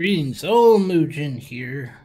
Greetings, all Mujinn here.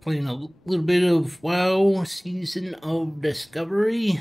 Playing a little bit of WoW Season of Discovery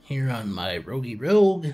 here on my Rogie Rogue.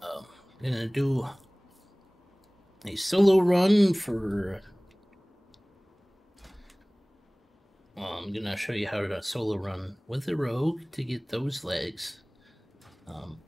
Uh, gonna do a solo run for. Well, I'm gonna show you how to solo run with a rogue to get those legs. Um,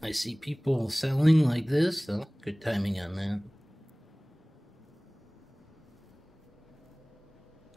I see people selling like this, so good timing on that.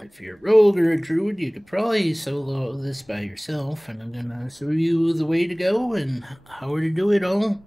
If you're a rogue or a druid, you could probably solo this by yourself, and I'm gonna show you the way to go and how to do it all.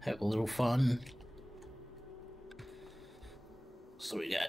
Have a little fun. So we got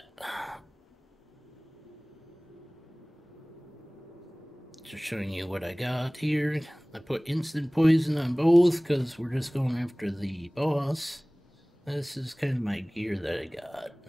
just showing you what I got here. I put instant poison on both because we're just going after the boss. This is kind of my gear that I got.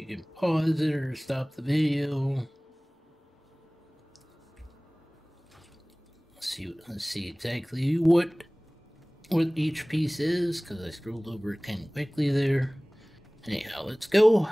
You can pause it or stop the video. Let's see, let's see exactly what what each piece is because I scrolled over it kind of quickly there. Anyhow, let's go.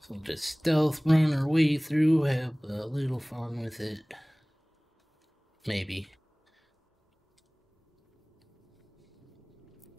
So just stealth run our way through, have a little fun with it. Maybe.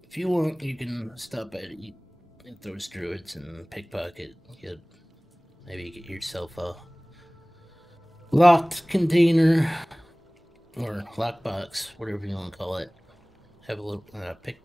If you want, you can stop at, those druids and pickpocket. Get, maybe get yourself a locked container or lockbox, whatever you want to call it. Have a little uh, pick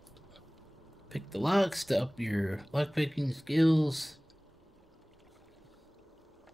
pick the locks to up your lockpicking skills.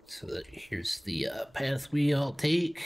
So that here's the uh, path we all take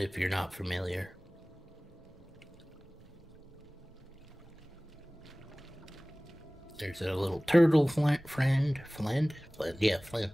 if you're not familiar. There's a little turtle friend, Flint, Flint, yeah, Flint.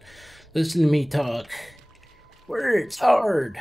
Listen to me talk. Words hard.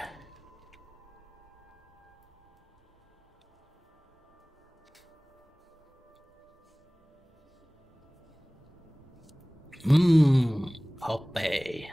Mmm, Poppy.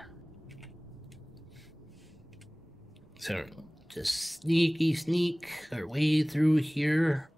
So just sneaky sneak our way through here.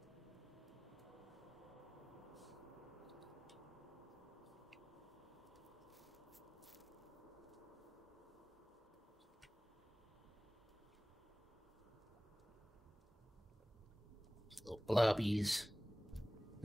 Little blobbies.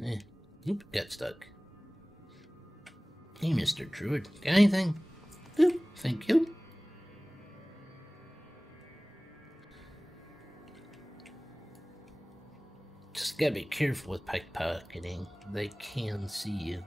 Eh, oop, got stuck. Hey, Mr. Druid, got anything? Oop, thank you. Just gotta be careful with pickpocketing. They can see you.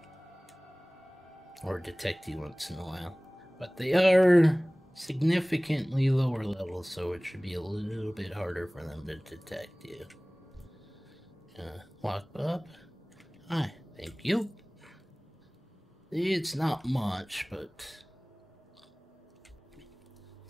Or detect you once in a while. But they are significantly lower level, so it should be a little bit harder for them to detect you. Uh, walk up. Hi, thank you. It's not much, but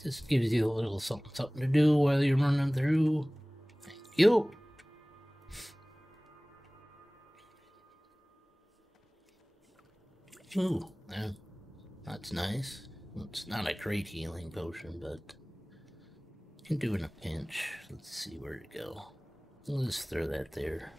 just gives you a little something, something to do while you're running through. Thank you. Ooh, yeah, that's nice. It's not a great healing potion, but can do in a pinch. Let's see where to go. We'll just throw that there.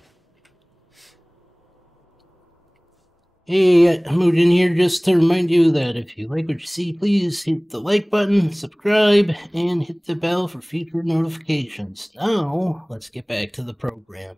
Hey, I moved in here just to remind you that if you like what you see, please hit the like button, subscribe, and hit the bell for future notifications. Now, let's get back to the program.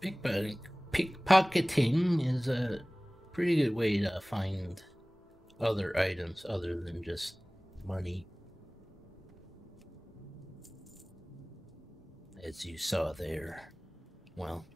Big button pickpocketing is a pretty good way to find other items other than just money. As you saw there. Well,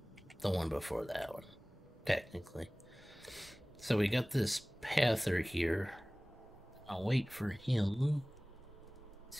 the one before that one, technically. So we got this pather here. I'll wait for him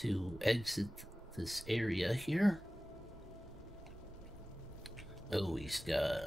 to exit this area here. Oh, he's got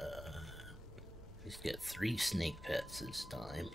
He's got three snake pets this time.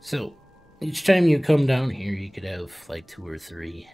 So, each time you come down here, you could have like two or three.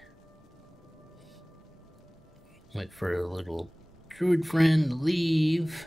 Wait for a little druid friend to leave.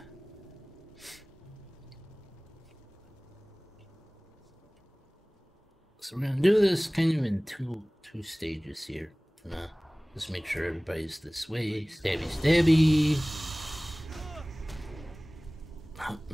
So we're gonna do this kind of in two two stages here. Uh, just make sure everybody's this way. Stabby, stabby.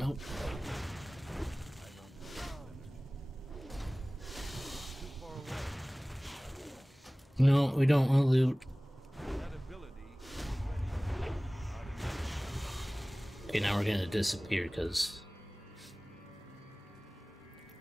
Nope. No, we don't want loot. Okay, now we're gonna disappear because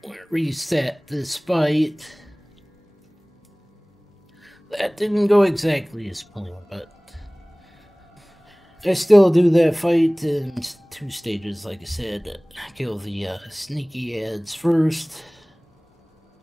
we're reset this fight. That didn't go exactly as planned, but I still do that fight in two stages, like I said. Kill the uh, sneaky ads first.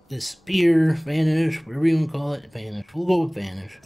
Disappear, vanish, whatever you want to call it, vanish. We'll go with vanish.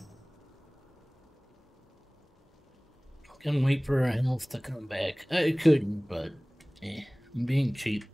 Can wait for our health to come back. I couldn't, but eh, I'm being cheap.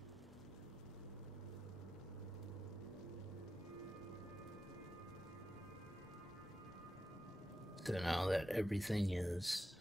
So now that everything is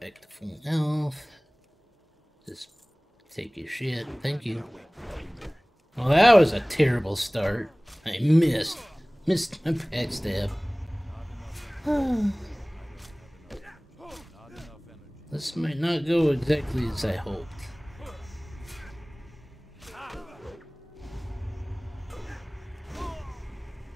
back to full health, just take your shit. Thank you. Well, that was a terrible start. I missed. Missed my backstab. this might not go exactly as I hoped.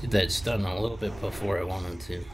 Did that stun a little bit before I wanted to.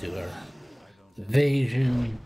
Do our evasion.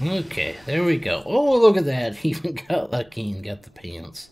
Okay, there we go. Oh, look at that. He even got lucky and got the pants.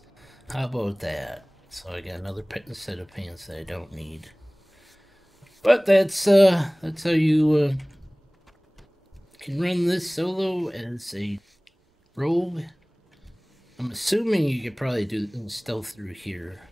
How about that? So I got another set of pants that I don't need. But that's, uh, that's how you, uh, can run this solo as a rogue. I'm assuming you could probably do stealth through here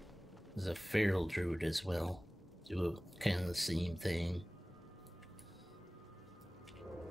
as a feral druid as well. Do a, kind of the same thing.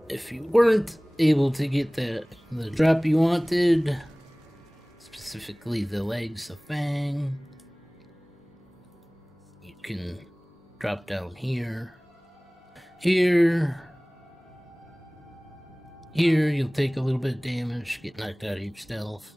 If you weren't able to get the, the drop you wanted, specifically the legs of Fang, you can drop down here, here, here, you'll take a little bit of damage, get knocked out of your stealth.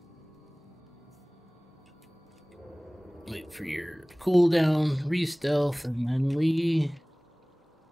Wait for your cooldown, re-stealth, and then we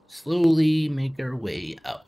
slowly make our way out.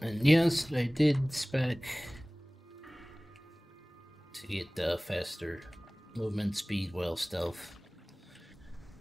And yes, I did spec to get the faster movement speed while stealth.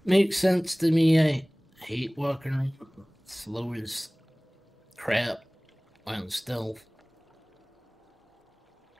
Makes sense to me. I hate walking slow as crap while stealth.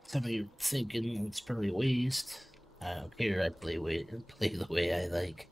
Some of you thinking it's probably waste. I don't care. I play way play the way I like.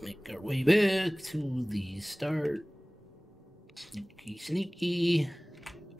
make our way back to the start. Sneaky, sneaky.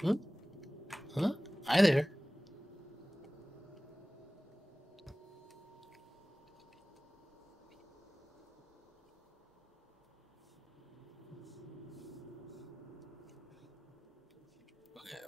Huh? Huh? Hi there.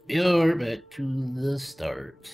We are back to the start.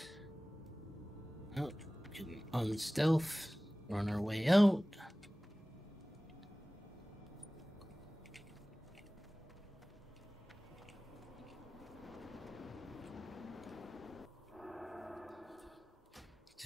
Oh, can unstealth, run our way out.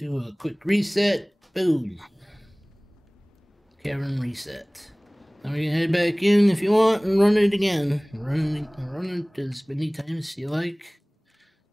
do a quick reset. Boom. Cavern reset. Now can head back in if you want and run it again. Run it, run it as many times as you like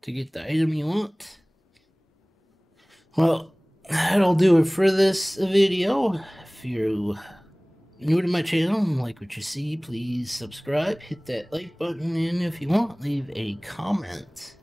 to get the item you want. Well, that'll do it for this video. If you're new to my channel and like what you see, please subscribe, hit that like button, and if you want, leave a comment.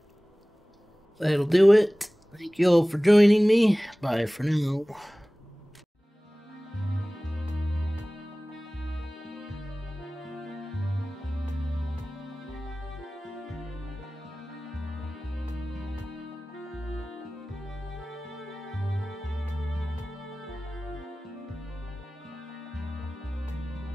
That'll do it. Thank you all for joining me. Bye for now.